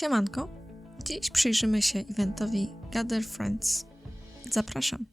Siemanko. Dziś przyjrzymy się eventowi Gather Friends. Zapraszam.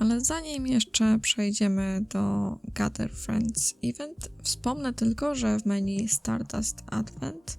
Ale zanim jeszcze przejdziemy do Gather Friends Event, wspomnę tylko, że w menu Stardust Advent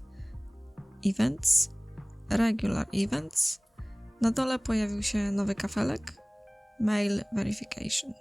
Events, Regular Events na dole pojawił się nowy kafelek Mail Verification.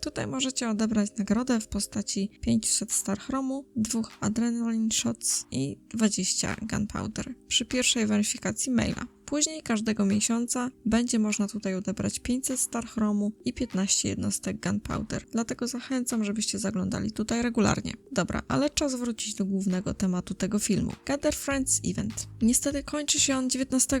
Tutaj możecie odebrać nagrodę w postaci 500 Star Chromu, 2 Adrenaline Shots i 20 Gunpowder przy pierwszej weryfikacji maila. Później każdego miesiąca będzie można tutaj odebrać 500 Star Chromu i 15 jednostek Gunpowder. Dlatego zachęcam, żebyście zaglądali tutaj regularnie. Dobra, ale czas wrócić do głównego tematu tego filmu. Gather Friends Event. Niestety kończy się on 19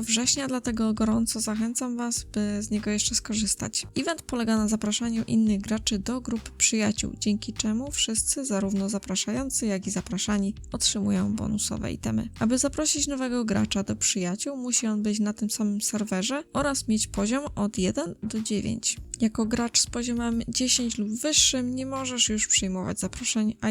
września, dlatego gorąco zachęcam Was, by z niego jeszcze skorzystać. Event polega na zapraszaniu innych graczy do grup przyjaciół, dzięki czemu wszyscy, zarówno zapraszający, jak i zapraszani, otrzymują bonusowe itemy. Aby zaprosić nowego gracza do przyjaciół, musi on być na tym samym serwerze oraz mieć poziom od 1 do 9. Jako gracz z poziomem 10 lub wyższym nie możesz już przyjmować zaproszeń, a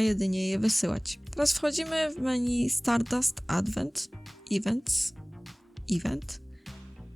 jedynie je wysyłać. Teraz wchodzimy w menu Stardust Advent, Events, Event.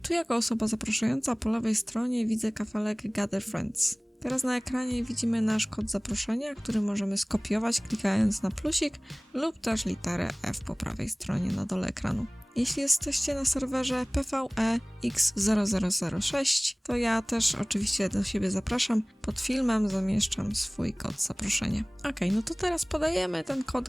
Tu jako osoba zapraszająca po lewej stronie widzę kafelek Gather Friends. Teraz na ekranie widzimy nasz kod zaproszenia, który możemy skopiować klikając na plusik lub też literę F po prawej stronie na dole ekranu. Jeśli jesteście na serwerze PvE X0006, to ja też oczywiście do siebie zapraszam. Pod filmem zamieszczam swój kod zaproszenia. Ok, no to teraz podajemy ten kod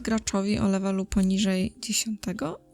graczowi o levelu poniżej 10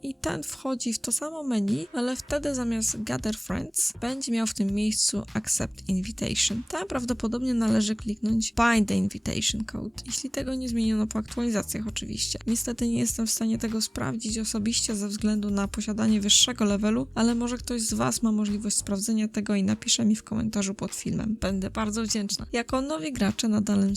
i ten wchodzi w to samo menu, ale wtedy zamiast Gather Friends będzie miał w tym miejscu Accept Invitation. Tam prawdopodobnie należy kliknąć Bind the Invitation Code, jeśli tego nie zmieniono po aktualizacjach oczywiście. Niestety nie jestem w stanie tego sprawdzić osobiście ze względu na posiadanie wyższego levelu, ale może ktoś z Was ma możliwość sprawdzenia tego i napisze mi w komentarzu pod filmem. Będę bardzo wdzięczna. Jako nowi gracze na danym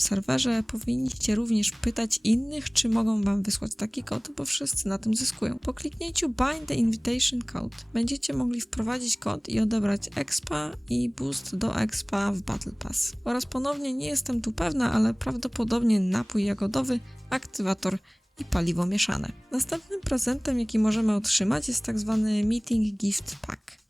serwerze powinniście również pytać innych, czy mogą Wam wysłać taki kod, bo wszyscy na tym zyskują. Po kliknięciu Bind the Invitation Code będziecie mogli wprowadzić kod i odebrać expa i boost do expa w Battle Pass. Oraz ponownie nie jestem tu pewna, ale prawdopodobnie napój jagodowy, aktywator i paliwo mieszane. Następnym prezentem, jaki możemy otrzymać, jest tak zwany Meeting Gift Pack.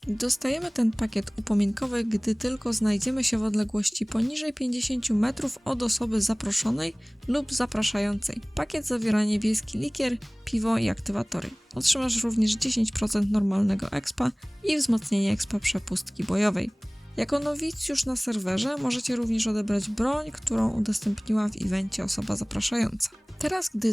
Dostajemy ten pakiet upominkowy, gdy tylko znajdziemy się w odległości poniżej 50 metrów od osoby zaproszonej lub zapraszającej. Pakiet zawiera niebieski likier, piwo i aktywatory. Otrzymasz również 10% normalnego expa i wzmocnienie expa przepustki bojowej. Jako nowicjusz na serwerze możecie również odebrać broń, którą udostępniła w evencie osoba zapraszająca. Teraz, gdy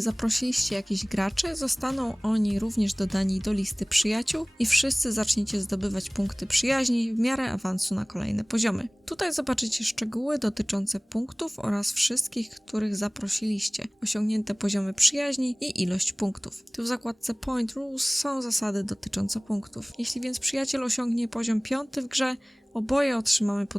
zaprosiliście jakichś graczy, zostaną oni również dodani do listy przyjaciół i wszyscy zaczniecie zdobywać punkty przyjaźni w miarę awansu na kolejne poziomy. Tutaj zobaczycie szczegóły dotyczące punktów oraz wszystkich, których zaprosiliście, osiągnięte poziomy przyjaźni i ilość punktów. Tu w zakładce Point Rules są zasady dotyczące punktów. Jeśli więc przyjaciel osiągnie poziom 5 w grze, Oboje otrzymamy po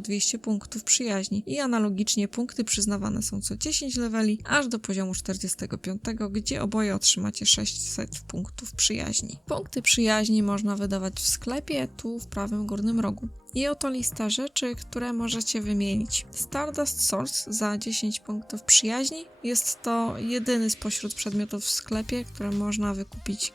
200 punktów przyjaźni i analogicznie punkty przyznawane są co 10 leveli, aż do poziomu 45, gdzie oboje otrzymacie 600 punktów przyjaźni. Punkty przyjaźni można wydawać w sklepie, tu w prawym górnym rogu. I oto lista rzeczy, które możecie wymienić. Stardust Source za 10 punktów przyjaźni. Jest to jedyny spośród przedmiotów w sklepie, które można wykupić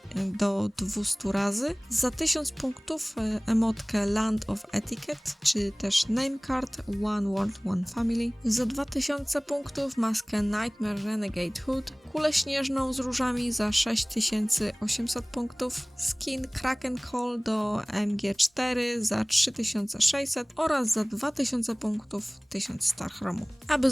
do 200 razy. Za 1000 punktów e, emotkę Land of Etiquette, czy też Name Card One World, One Family. Za 2000 punktów maskę Nightmare Renegade Hood. Kulę śnieżną z różami za 6800 punktów. Skin Kraken Call do MG4 za 3000 2600 oraz za 2000 punktów 1000 Star Chromu. Aby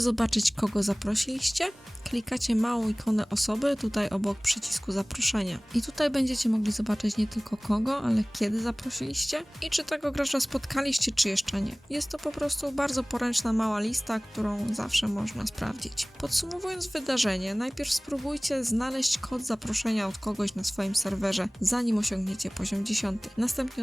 zobaczyć kogo zaprosiliście, klikacie małą ikonę osoby tutaj obok przycisku zaproszenia. I tutaj będziecie mogli zobaczyć nie tylko kogo, ale kiedy zaprosiliście i czy tego gracza spotkaliście, czy jeszcze nie. Jest to po prostu bardzo poręczna mała lista, którą zawsze można sprawdzić. Podsumowując wydarzenie, najpierw spróbujcie znaleźć kod zaproszenia od kogoś na swoim serwerze, zanim osiągniecie poziom 10. Następnie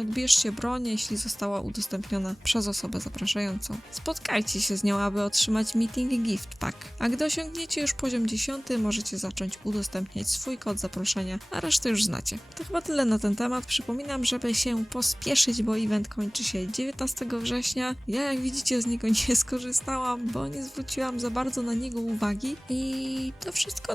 odbierzcie broń, jeśli została udostępniona przez osobę zapraszającą. Spotkajcie się z nią, aby otrzymać meeting gift pack. A gdy osiągniecie już poziom poziom 10 możecie zacząć udostępniać swój kod zaproszenia, a resztę już znacie. To chyba tyle na ten temat. Przypominam, żeby się pospieszyć, bo event kończy się 19 września. Ja jak widzicie z niego nie skorzystałam, bo nie zwróciłam za bardzo na niego uwagi. I to wszystko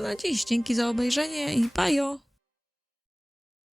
na dziś. Dzięki za obejrzenie i bajo!